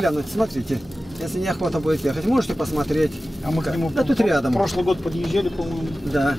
глянуть, смотрите. Если неохота будет ехать, можете посмотреть. А мы к нему Да тут рядом. прошлый год подъезжали, по-моему. Да.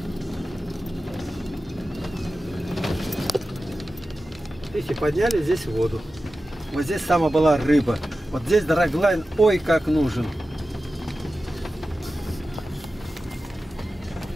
Видите, подняли здесь воду. Вот здесь сама была рыба. Вот здесь драглайн, ой, как нужен.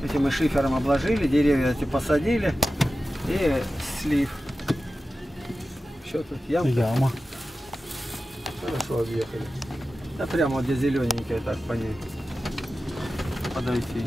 Эти мы шифером обложили, деревья эти посадили и слив. Что тут? Ямка? Яма. Хорошо объехали. Да прямо вот где зелененькая, так по ней подойти.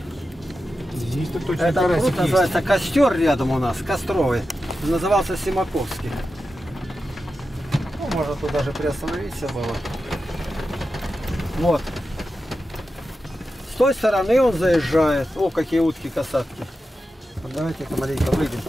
Здесь-то точно Это пруд есть. называется костер рядом у нас, костровый. Назывался Симаковский. Ну, можно тут даже приостановиться было. Вот. С той стороны он заезжает. О, какие утки касатки. Вот давайте-ка маленько выйдем.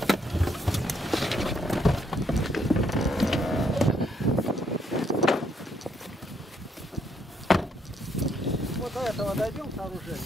Этого дойдем сооружение.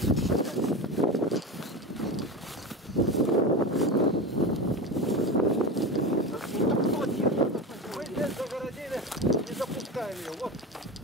Мы здесь загородили, не запускаем ее. Вот,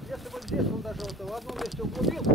если бы здесь он даже вот в одном месте углубил, что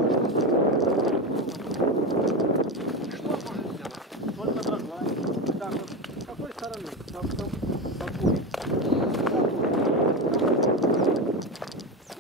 может сделать? Только драглайн. Так вот, с какой стороны? Там, там, какой?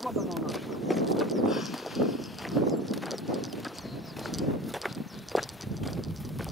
Вот оно у нас.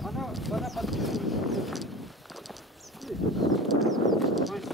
Она, она подписывается. То есть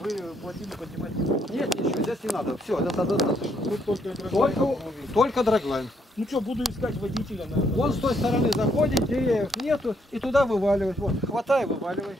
вы плотину поднимать не будете? Нет, ничего, здесь не надо. Все, это достаточно. Тут только Только, только драглайн. Ну что, буду искать водителя, наверное. Вон с той стороны заходит, деревьев нету, и туда вываливать. Вот, хватай, вываливай.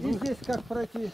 И здесь как пройти?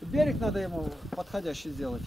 Берег надо ему подходящий сделать.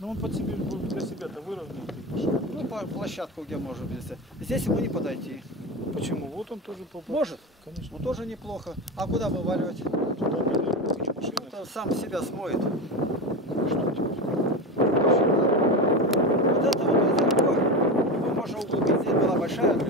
Ну он под себе, для себя-то выровнял и пошел. Ну, по- площадку, где быть. Здесь. Здесь ему не подойти. Почему? Вот он тоже попал. Может, Конечно. ну тоже неплохо. А куда вываливать? Туда бегает машина. Это сам себя смоет. Вот это вот озерко. Его можно углубить. Здесь была большая рыба.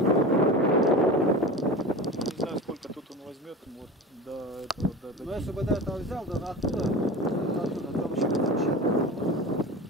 Не знаю, сколько тут он возьмет вот до этого, до, до Но если бы до этого взял, да оттуда, оттуда, там еще не.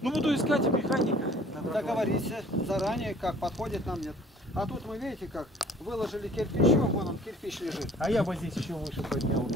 Ну буду искать механика. Договориться заранее, как подходит нам нет. А тут мы видите как выложили кирпичом, вон он кирпич лежит. А я бы здесь еще выше поднял.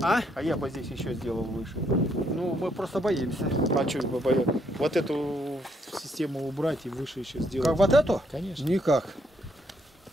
А? А я бы здесь еще сделал выше. Ну мы просто боимся. А что бы бояться? Вот эту систему убрать и выше еще сделать. Как вот эту? Конечно. Никак.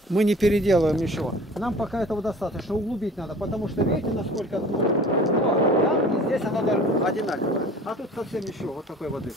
Мы не переделаем ничего. Нам пока этого достаточно. Углубить надо, потому что видите, насколько там и здесь она одинаковая. А тут совсем еще вот такой воды.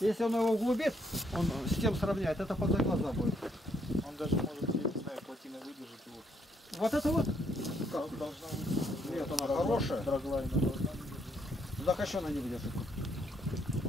Если он его углубит, он с тем сравняет, это под за глаза будет. Даже может, я не знаю, плотина выдержит его. Вот это вот. Как должна выдержать? Нет, она хорошая. Драглайна должна выдержать. Да хочу она не выдержит.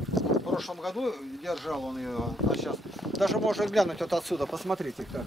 В прошлом году держал он ее, а сейчас. Даже можно глянуть вот отсюда, посмотрите как.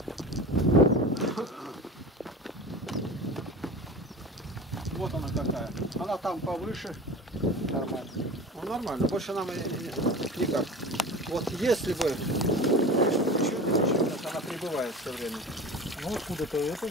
Вот она какая. Она там повыше. Нормально. Ну нормально, больше нам никак. Вот если бы она прибывает все время. Ну откуда-то это.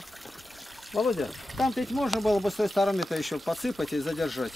Володя, там ведь можно было бы с той стороны-то еще подсыпать и задержать.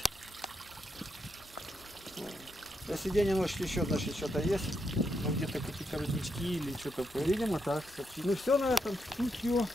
Если день и ночь еще, значит, что-то есть. Ну где-то какие-то роднички или что-то. Видимо, так. Ну все на этом. Ну все.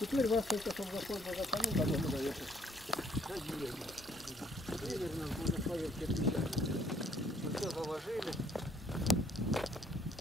Теперь вас только чтобы заход был затонул, до дома доехать. Игорь нам благословил кирпичами. Мы все заложили.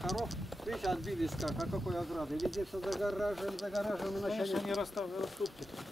Коров, видите, отбились как, а какой ограды. Везде все загораживаем, загораживаем, иначе Конечно, они- растут.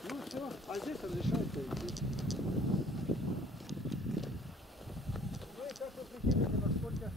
Ну все, а здесь разрешается идти. Ну и как вы прикидываете, насколько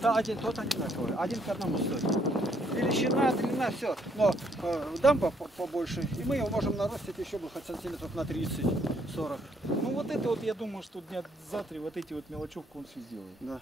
Да, один тот одинаковый, один к одному стоит. Величина, длина, все. Но э, дамба по- побольше, и мы его можем наростить еще бы хоть сантиметров на 30-40. Ну вот это вот, я думаю, что дня за три вот эти вот мелочевку он все сделает. Да.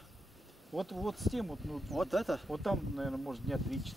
Вот, вот с тем вот, ну, Вот это. вот там, наверное, может дня 3-4, может,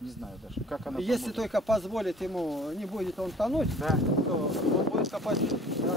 не знаю даже, как она Если поможет. только позволит ему, не будет он тонуть, Да. то он будет копать. Да.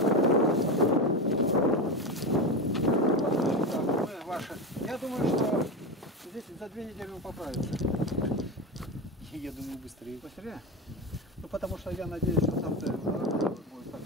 Вот так, мы ваши. Я думаю, что здесь за две недели он поправится. Я думаю, быстрее. Быстрее? Ну потому что я надеюсь, что там ты будет так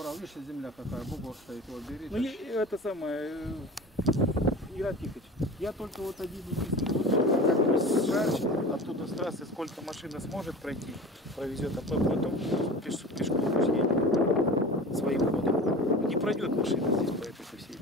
направо. Видишь, земля какая, бугор стоит, его берите. Ну, и это самое, э, Ира Тихоч, я только вот один Жарчина, оттуда с трассы, сколько машина сможет пройти, провезет, а потом пеш, пешком пусть едет своим ходом. Не пройдет машина здесь по этой всей.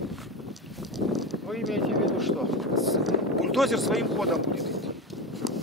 Вы имеете в виду что? Бульдозер своим ходом будет идти.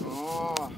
О,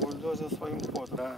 бульдозер своим ходом. Да.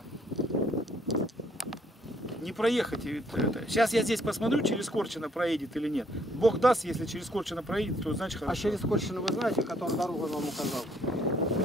Не проехать. и это. Сейчас я здесь посмотрю, через Корчино проедет или нет. Бог даст, если через Корчино проедет, то значит хорошо. А через Кольшину вы знаете, которую дорогу он вам указал?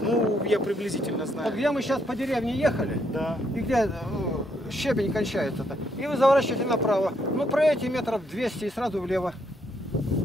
Ну, я приблизительно Вот знаю. где мы сейчас по деревне ехали, Да. и где э, щебень кончается-то, и вы заворачиваете направо, ну проедете метров 200 и сразу влево.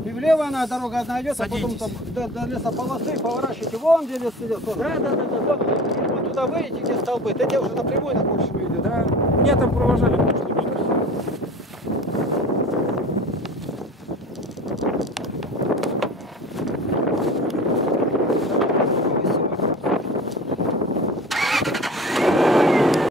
И влево она дорога одна идет, а потом там до, до лесополосы поворачиваете, вон где лес идет. вот. Да, да, да, да. Вот, туда выйдете, где столбы, ты где уже напрямую на Кольшину идет. Да. Меня там провожали